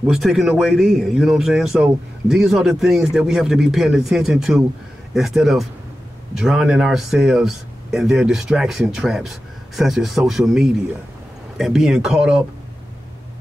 was taken away then. You know what I'm saying? So these are the things that we have to be paying attention to instead of drowning ourselves in their distraction traps, such as social media, and being caught up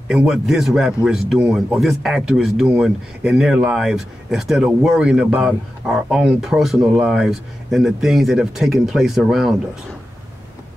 in what this rapper is doing or this actor is doing in their lives instead of worrying about our own personal lives and the things that have taken place around us.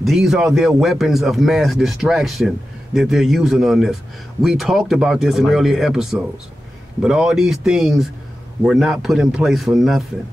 These are their weapons of mass distraction that they're using on this. We talked about this in earlier that. episodes, but all these things were not put in place for nothing.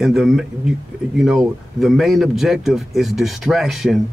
And the you, you know the main objective is distraction,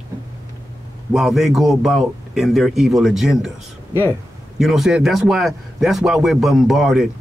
while they go about in their evil agendas. yeah. You know what I'm saying? That's why that's why we're bombarded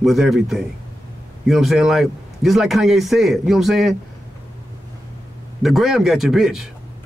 with everything. You know what I'm saying? Like just like Kanye said, you know what I'm saying? The gram got your bitch.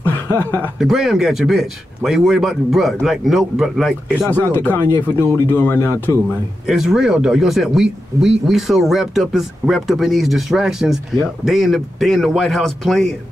the gram got your bitch. Why you worried about the bruh? Like no, bruh, like it's Shouts real. out to though. Kanye for doing what he's doing right now too, man. It's real though. You know what I'm saying? We we we so wrapped up is wrapped up in these distractions. Yep. They in the they in the White House playing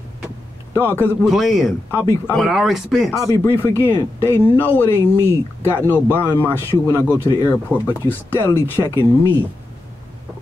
Dog, cause with- playing I'll be I'll, on our expense. I'll be brief again. They know it ain't me got no bomb in my shoe when I go to the airport, but you steadily checking me.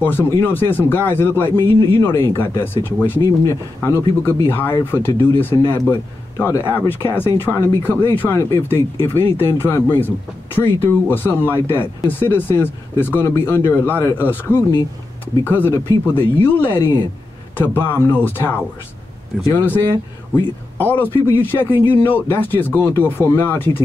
Or some, you know what I'm saying? Some guys that look like me, you, know- you know they ain't got that situation. Even I know people could be hired for to do this and that, but dog, the average cats ain't trying to become. They ain't trying to, if they, if anything, trying to bring some tree through or something like that. And citizens that's going to be under a lot of uh, scrutiny because of the people that you let in to bomb those towers. You know what I'm saying? We all those people you checking, you know that's just going through a formality to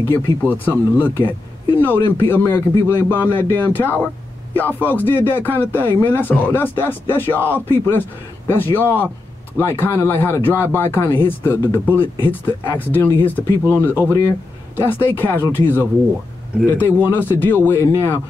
give people something to look at. You know them pe- American people ain't bomb that damn tower. Y'all folks did that kind of thing, man. That's all. That's that's that's y'all people. That's that's y'all. Like kind of like how the drive by kind of hits the, the the bullet hits the accidentally hits the people on the over there. That's they casualties of war Yeah. that they want us to deal with. And now,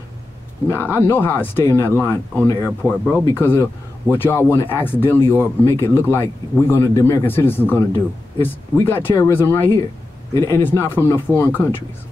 I know how I stay in that line on the airport, bro, because of what y'all want to accidentally or make it look like we're gonna the American citizens gonna do. It's we got terrorism right here, and, and it's not from the foreign countries.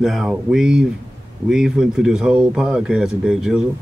Now we've we've went through this whole podcast today, Jizzle,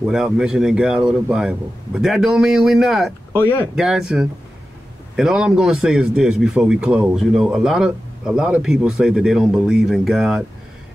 without mentioning God or the Bible. But that don't mean we're not. Oh yeah, Gotcha. And all I'm going to say is this before we close. You know, a lot of a lot of people say that they don't believe in God,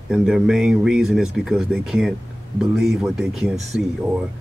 and their main reason is because they can't believe what they can't see, or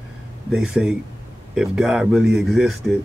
they say if God really existed,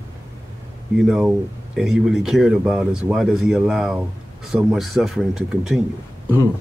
you know, and He really cared about us, why does He allow so much suffering to continue? Hmm.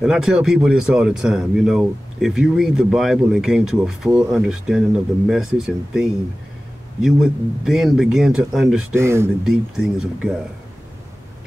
And I tell people this all the time. You know, if you read the Bible and came to a full understanding of the message and theme, you would then begin to understand the deep things of God.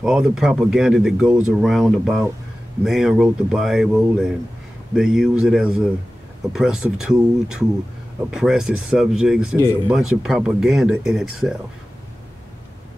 All the propaganda that goes around about man wrote the Bible and they use it as a oppressive tool to oppress its subjects. It's a bunch of propaganda in itself.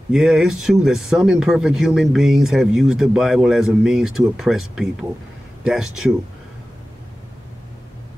Yeah, it's true that some imperfect human beings have used the Bible as a means to oppress people. That's true.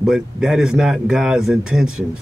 But that is not God's intentions.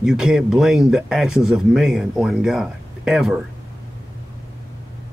You can't blame the actions of man on God, ever.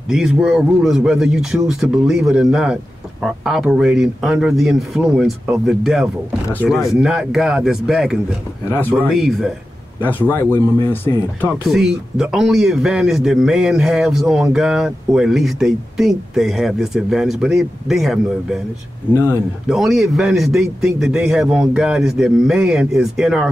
These world rulers, whether you choose to believe it or not, are operating under the influence of the devil. That's It right. It is not God that's backing them. And that's right. Believe that. That's right what my man's saying. Talk to See, us. the only advantage that man has on God, or at least they think they have this advantage, but they, they have no advantage. None. The only advantage they think that they have on God is that man is in our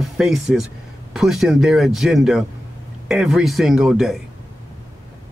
faces pushing their agenda every single day.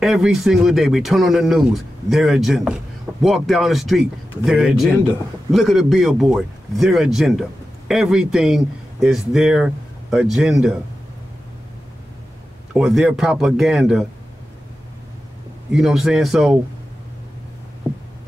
Every single day, we turn on the news, their agenda. Walk down the street, their Their agenda. agenda. Look at a billboard, their agenda. Everything is their agenda or their propaganda. You know what I'm saying? So,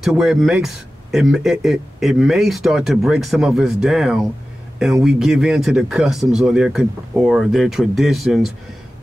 to where it makes it, it, it, it may start to break some of us down and we give in to the customs or their con- or their traditions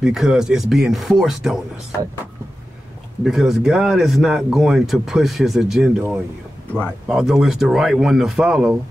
because it's being forced on us because God is not going to push his agenda on you Right. although it's the right one to follow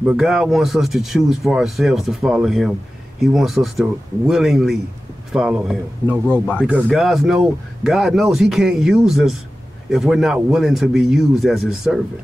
but God wants us to choose for ourselves to follow him he wants us to willingly follow him No robots. because God's know God knows He can't use us if we're not willing to be used as His servant.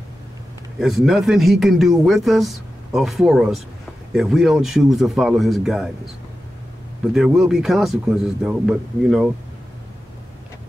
There's nothing He can do with us or for us if we don't choose to follow His guidance. But there will be consequences, though. But you know,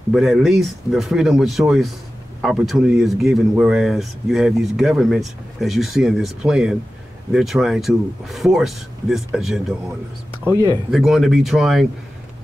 but at least the freedom of choice opportunity is given. Whereas you have these governments, as you see in this plan, they're trying to force this agenda on us. oh yeah. They're going to be trying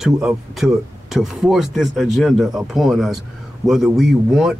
to uh, to to force this agenda upon us, whether we want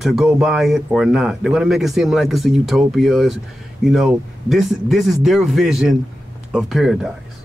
to go by it or not. They're to make it seem like it's a utopia. It's, you know, this this is their vision of paradise.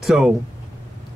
So,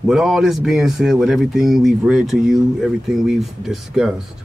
with all this being said, with everything we've read to you, everything we've discussed,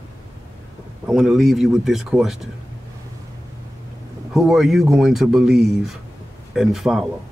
I want to leave you with this question. Who are you going to believe and follow?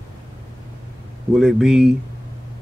Will it be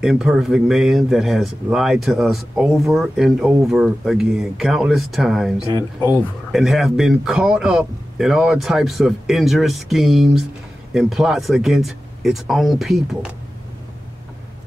imperfect man that has lied to us over and over again, countless times, And over. and have been caught up in all types of injurious schemes and plots against its own people?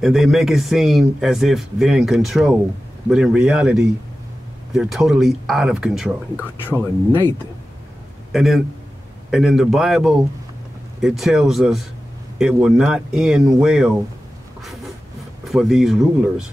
And they make it seem as if they're in control, but in reality, they're totally out of control. Controlling Nathan. And then, and in the Bible, it tells us it will not end well for these rulers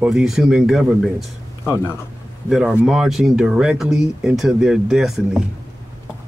or these human governments Oh no. that are marching directly into their destiny,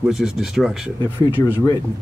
which is destruction. Their future is written.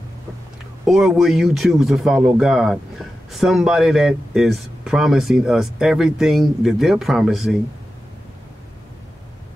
Or will you choose to follow God? Somebody that is promising us everything that they're promising,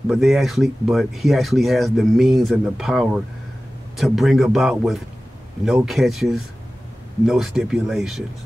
but they actually but he actually has the means and the power to bring about with no catches, no stipulations.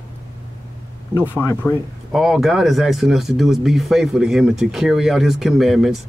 No fine print. All God is asking us to do is be faithful to him and to carry out his commandments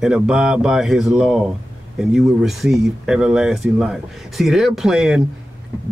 and abide by his law, and you will receive everlasting life. See, their plan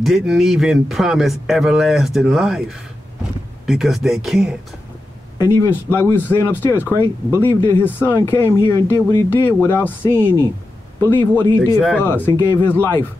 didn't even promise everlasting life because they can't. And even like we were saying upstairs, Craig, believe that his son came here and did what he did without seeing him. Believe what he did for us and gave his life.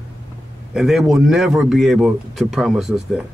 And they will never be able to promise us that.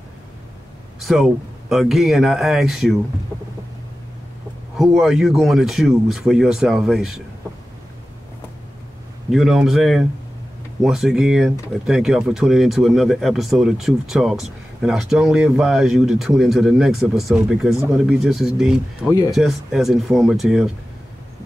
So, again, I ask you, who are you going to choose for your salvation? You know what I'm saying? Once again, I thank y'all for tuning in to another episode of Truth Talks. And I strongly advise you to tune into the next episode because it's going to be just as deep, Oh, yeah. just as informative,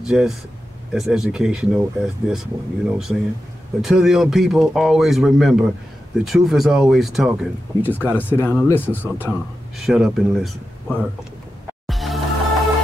just as educational as this one. You know what I'm saying? But to the young people, always remember the truth is always talking. You just gotta sit down and listen sometime. Shut up and listen. Word.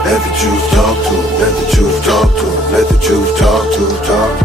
Let the truth talk to 'em. Let the truth talk to 'em. Let the truth talk to 'em. Talk.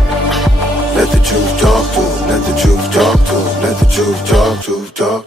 Let the truth talk to 'em. Let the truth talk to 'em. Let the truth talk to 'em. Talk.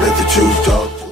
Let the truth talk to 'em.